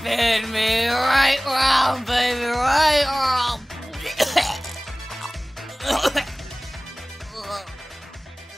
Spin me right round, baby, right round.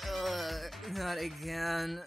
Uh, not again.